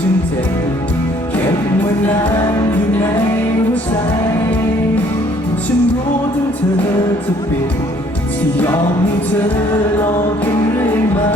ฉันเจ็บเก็บมานานอยู่ในหัวใจฉันรู้ถึงเธอจะเปิดที่ยอมให้เธอหลอกกันเรื่อยมา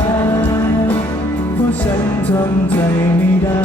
เพราะฉันทำใจไม่ได้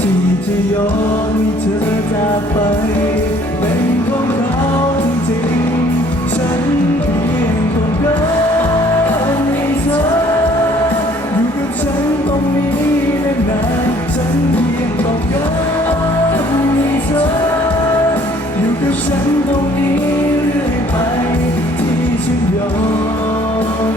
ที่จะยอมให้เธอจากไป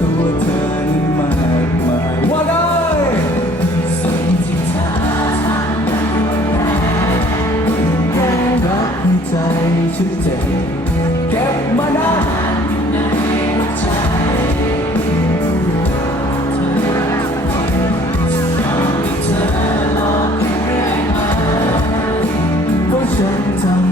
ตัวเธอนั้มากมายว่าได้สิ่งที่เธอทำในวัแค่รักในใจฉันเจ็บเก็บมาได้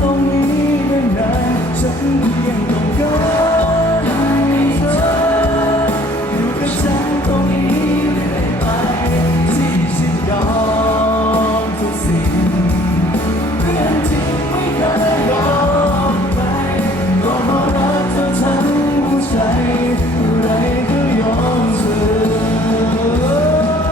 ตรงนี้ได้ไานฉันยังต้องการ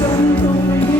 ฉันต้องมี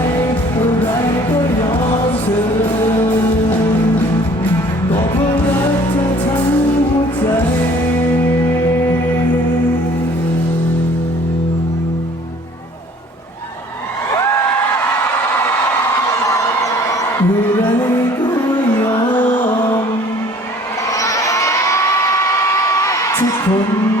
คน